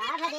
कहाँ था बे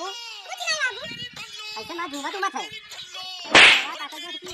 ऐसे ना झूमा तू मत है हाँ, काका जी की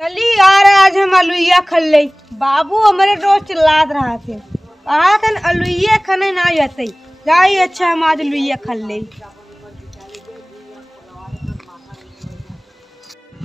चली यार आज हम अलुइया खल ले। बाबू हमारे रोज चिल्लात रहा थे। कहा था अलुइया खाने ना जाते। जाई अच्छा हम आज अलुइया खल ले।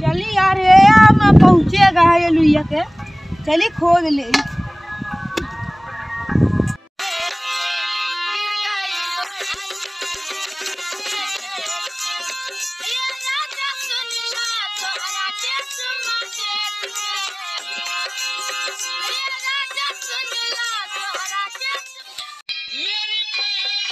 चली यार ये हम पहुँचेगा है अलुइया के। चली खोद ले ला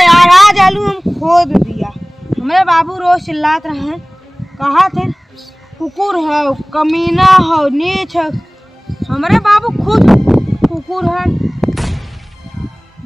यार आज आलू हम खोद दिया। हमारे बाबू रोज चिल्लात रहे। कहा थे, कुकुर है, कमीना है, नीच है। हमारे बाबू खुद कुकुर है।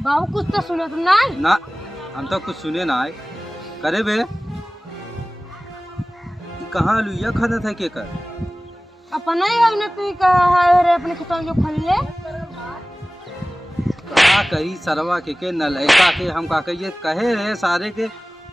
बाबू कुछ तो सुनो तुम ना। ना, हम तो कुछ सुने ना करे बे। कहाँ लुइया खाता था के कर अपना ही हमने तू कहा है रे अपने खेतों जो फल ले का करी सरवा के के नलैका के? हम का कहिए कहे रहे सारे के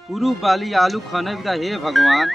पुरु बाली आलू खाने बिता हे भगवान।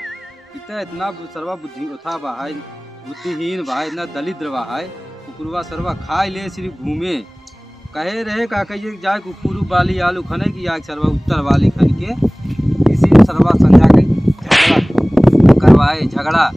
इतना इतना सरवा बुद्धि उठा बा है बुद्धिहीन बा है, इतना दलिद्र बा है कुकुरवा सरवा खाए ले सिर्फ़ घूमे। कहे रहे का कहिए जाए को बाली आलू खाने की आग सरवा उत्तर वाली खन के इसी सरवा समझा के झगड़ा।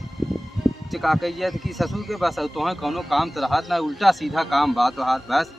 का कहिए कि ससुर के बस तोहे कौनो काम तो रहत ना उल्टा सीधा काम बात तो हाथ बस।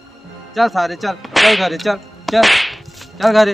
चल सारे चल चल घरे चल चल चल घरे।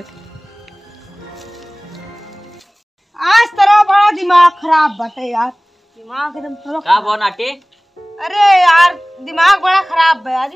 आज तेरा बड़ा दिमाग खराब बटे यार। दिमाग एकदम थोड़ा का बो नाटे? अरे यार दिमाग बड़ा खराब है आज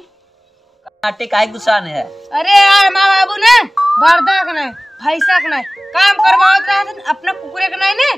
नाटे काहे गुस्सा ने है? अरे यार माँ बाबू ने बर्दा के नहीं भैंसा के नहीं काम रहा थे अपना कुकुरे के नहीं ने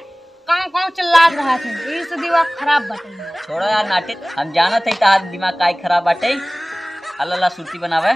काम काम चिल्लात रहा थे। यही से दिमाग खराब बटे। छोड़ो यार नाटे हम जानत है तार दिमाग काहे खराब बाटे। अल्लाह अल्लाह सुर्ती बनावे।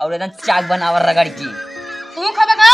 और एकदम चाक बनावे रगड़ की। तू खबे का?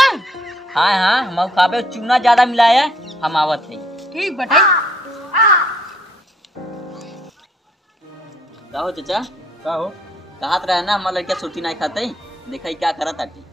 हाँ हाँ हम खाबे। चूना ज़्यादा मिलाया है हम आवत है। ठीक बटे। का हो चाचा? का हो? कहत रहे ना हमार लड़का सुर्ती नहीं खाते। देखा ही क्या करत आटे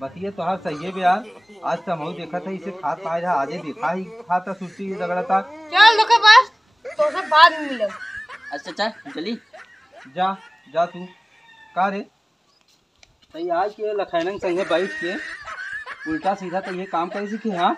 बतिए तो हाथ सही है यार। आज तो हम देखा था इसे खात पाए था आजे देखा ही खाता सुस्ती रगड़ा था। चल देखो बस तो सब बाद में मिलो। अच्छा चाचा चली। जा जा तू। का रे? सही आज के लखैनंग संगे बैठ के उल्टा सीधा तो ये काम करे सीखे हाँ?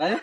अरे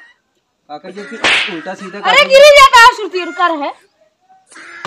काका जी कि उल्टा सीधा अरे गिरी जाता है सुरती कर है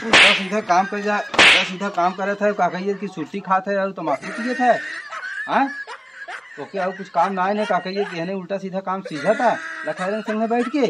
उल्टा सीधा काम कर जा उल्टा सीधा काम करे था काका जी की छुट्टी खाते है और तम्बाकू पिए थे हाँ? ओके और कुछ काम ना आए काका? ये कहने उल्टा सीधा काम सीधा था। लखारन सिंह में बैठ के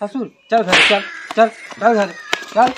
ससुर चल घर चल चल चल घर चल।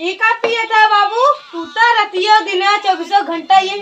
ई का पिए था बाबू? तू तो रतिया दिना चौबीसों घंटा ये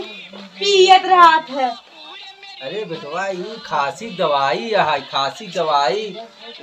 पियत रहा था अरे बेटवा ये खांसी दवाई है खांसी दवाई।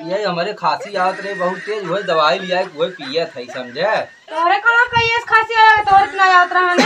ये हमारे खांसी आवत रहे बहुत तेज वही दवाई लिया वही पियत है समझे? तोरे कहाँ कहिए खांसी आया तोरे इतना याद रहा ने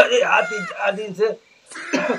अरे चार दिन से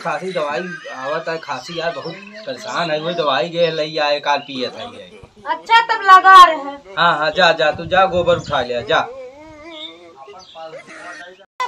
खांसी दवाई आवत है खांसी यार बहुत परेशान है वही दवाई गए लई आए काल पियत है ये। अच्छा तब लगा रहे हाँ। हाँ जा जा तू जा गोबर उठा ले जा।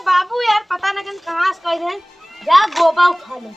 बाबू यार पता नहीं कहाँ से कह रहे जा गोबा उठा ले।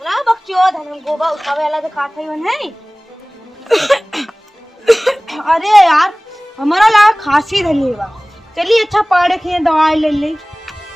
ना बकचोद हम गोबा उठावे वाला तो खाते ही नहीं। अरे यार, हमारा ला खांसी धली बा। चलिए अच्छा पाड़े के दवाई ले ले।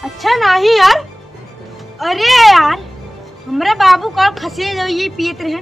अच्छा नहीं यार। अरे यार, हमारे बाबू का खसी जो ये पियत रहे।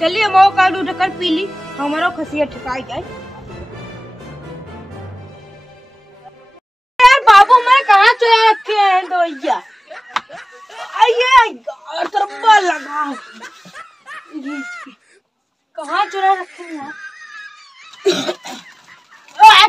चलिए मो का दूध कर पी ली। हमारो खसिया ठिकाई गए यार, बाबू मैं कहाँ चुरा रखे हैं दोइया? आइए तरब्बा लगा ये कहाँ चुरा रखे हैं? यार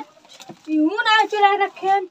ना चुरा रखे हैं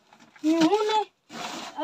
गेहूँ ने।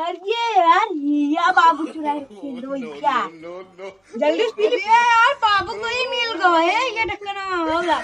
अरे यार, या बाबू चुरा रखे दो क्या? जल्दी पे यार, बाबू को ही मिल गए ये ढक्कन हो लगा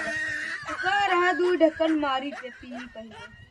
कह रहा दू ढक्कन मारी ते पी पहले?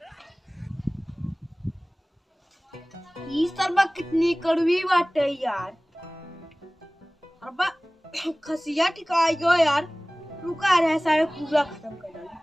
ई सरबा कितनी कड़वी बाटे यार. अबा खसिया टिकाई गयो यार. रुका रहे सारे पूरा खत्म कर डाला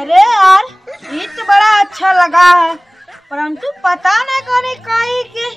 अरे यार ये तो बड़ा अच्छा लगा है. परंतु पता नहीं करे काहे के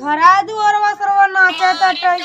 घरा दुआर सरवा नाचा तटे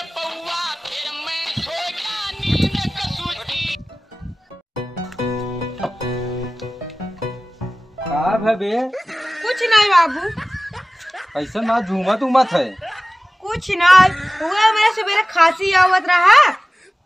का भबे कुछ नहीं बाबू। ऐसा ना झूमत उमत है कुछ नहीं। हुआ मेरे सवेरे खांसी आवत रहा।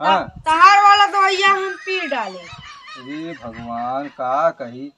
हाँ। तहार वाला दवाइया हम पी डाले। अरे भगवान का कही?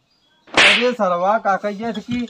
अरे सरवा का कहिए थे कि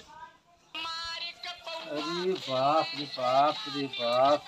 अरे बाप रे बाप रे बाप।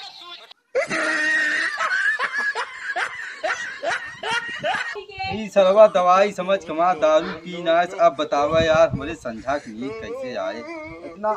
सरवा दवाई समझ कमा दारू की ना अब बतावा यार, हमारे संझा की नींद कैसे आए? इतना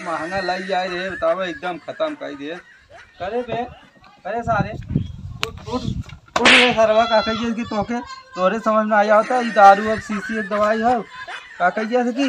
महँगा लाई आए रे बतावा एकदम खत्म कर दे करे बे, करे सारे। उठ उठ उठ सरवा का कहिए कि तोके। तोरे समझ में आया होता ई दारू अब शीशी एक दवाई है। का कहिए कि?